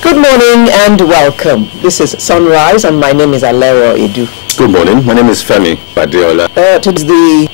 Good morning and welcome. This is Sunrise and my name is Alero Edu. Good morning. My name is Femi Ipadeola. Uh, today's the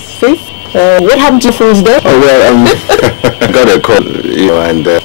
5th. Uh, what happened to Fool's Day? Oh, well, um, I got a call, you know, and uh,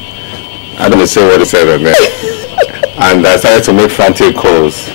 I don't know say what it said on there. and I started to make frantic calls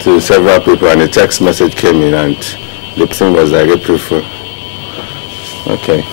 to several people and a text message came in and the thing was like, April Fool. Okay.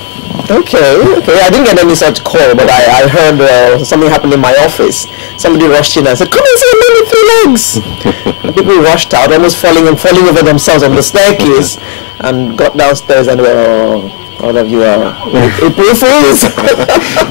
Okay, okay. I didn't get any such call, but I, I heard uh, something happened in my office. Somebody rushed in and said, "Come and see three legs." People rushed out, almost falling and falling over themselves on the staircase, and got downstairs and were. Oh, all of you are April Fools.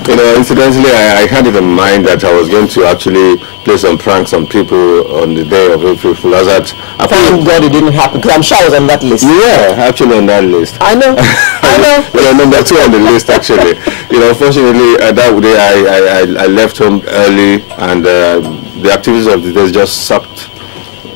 You know, incidentally, I, I had it in mind that I was going to actually play some pranks on people on the day of April Fool. I was at, I Thank God it didn't happen because I'm sure I was on that list. yeah, actually on that list. I know, I know. well, I'm number two on the list actually. You know, unfortunately, uh, that day I, I, I, I left home early and uh, the activities of the day just sucked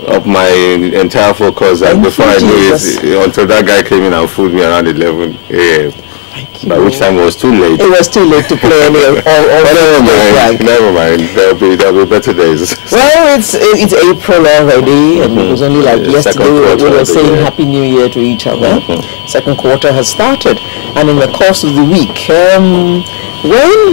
up my entire focus. And Thank before I knew it, until that guy came in and fooled me around 11 a.m. Thank By which time it was too late. It was too late to play any of all, all But never mind, never mind. There'll be, there'll be better days. Well, it's it's April already, and it was only like Yeah, yesterday we were, we quarter were of the saying. Happy New Year to each other. Second quarter has started, and in the course of the week, um, when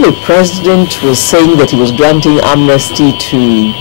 the president was saying that he was granting amnesty to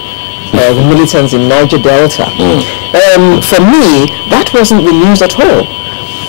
uh, the militants in Niger Delta, um, for me that wasn't the news at all.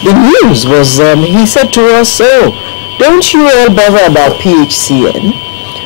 The news was um, he said to us, "Oh, don't you all bother about PHCN."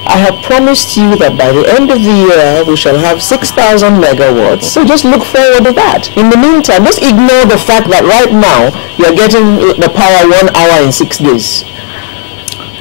I have promised you that by the end of the year we shall have 6,000 megawatts. So just look forward to that. In the meantime, just ignore the fact that right now you're getting the power one hour in six days.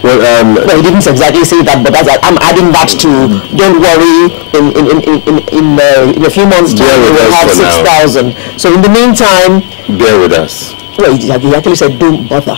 Well, um, Well, he didn't exactly say that, but that's, I'm adding that to don't worry, in, in, in, in, in, in, uh, in a few months' time we will have 6,000. So in the meantime, bear with us. well, he actually said don't bother.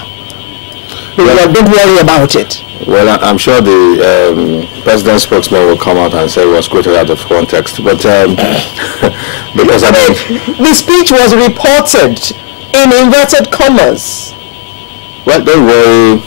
Well, don't worry about it. Well, I- I'm sure the um, president's spokesman will come out and say it was quoted out of context. But um, because I mean, The speech was reported in inverted commas. well, don't worry.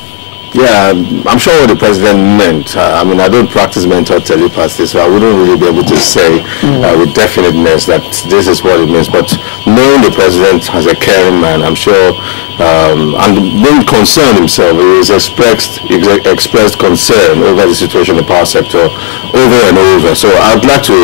Yeah, I'm sure what the president meant. Uh, I mean, I don't practice mental telepathy, so I wouldn't really be able to say uh, with definiteness that this is what it means. But knowing the president as a caring man, I'm sure, um, and being concerned himself, he has expressed ex- expressed concern over the situation in the power sector over and over. So I'd like to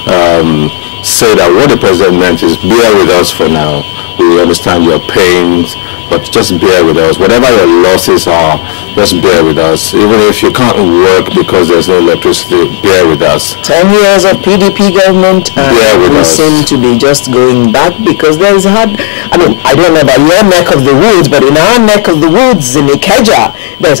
um, say that what the president meant is bear with us for now. We understand your pains, but just bear with us. Whatever your losses are, just bear with us. Even if you can't work because there's no electricity, bear with us. 10 years of PDP government uh, and Yeah, with we us. seem to be just going back because there's hard, I mean, I don't know about your neck of the woods, but in our neck of the woods in Ikeja, there's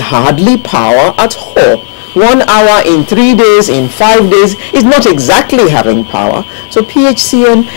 hardly power at all. One hour in three days, in five days, is not exactly having power. So PHCN,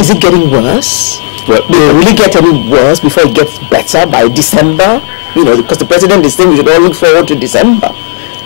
is it getting worse? Well, Will it really get any worse before it gets better by December? You know, because the president is saying we should all look forward to December.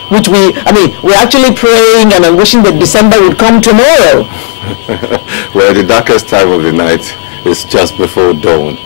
Which we, I mean, we're actually praying and I'm wishing that December would come tomorrow. well, the darkest time of the night is just before dawn.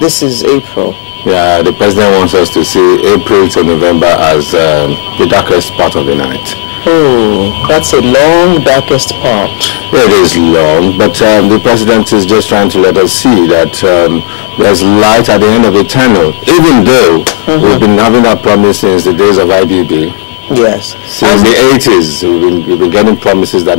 This is April. Yeah, the president wants us to see April to November as um, the darkest part of the night. Oh, that's a long, darkest part. It is long, but um, the president is just trying to let us see that um, there's light at the end of the tunnel, even though we've been having that promise since the days of IBB. Yes. Since the 80s, we've been, we've been getting promises that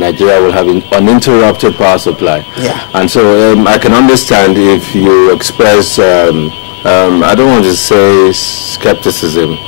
Nigeria will have an uninterrupted power supply. Yeah. And so um, I can understand if you express, um, um, I don't want to say skepticism,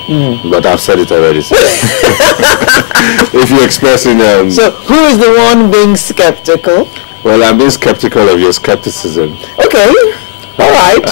but I've said it already. so. if you're expressing, um, So, who is the one being skeptical? well, I'm being skeptical of your skepticism. Okay. All right.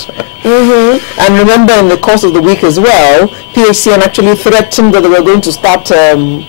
mm-hmm. And remember, in the course of the week as well, PHCN actually threatened that they were going to start um,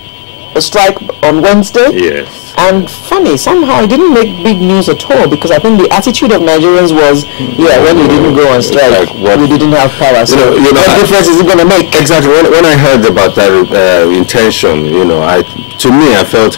a strike on Wednesday. Yes. And funny, somehow it didn't make big news at all because I think the attitude of Nigerians was, yeah, when we didn't go on strike, Like what- we didn't have power. So know- you know, what I- difference is it going to make? Exactly. When, when I heard about that uh, intention, you know, I to me I felt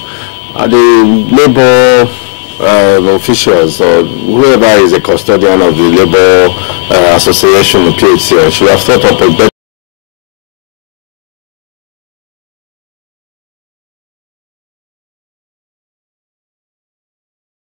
uh, the labor um, officials or whoever is a custodian of the labor uh, association, the PHC, should have thought up a better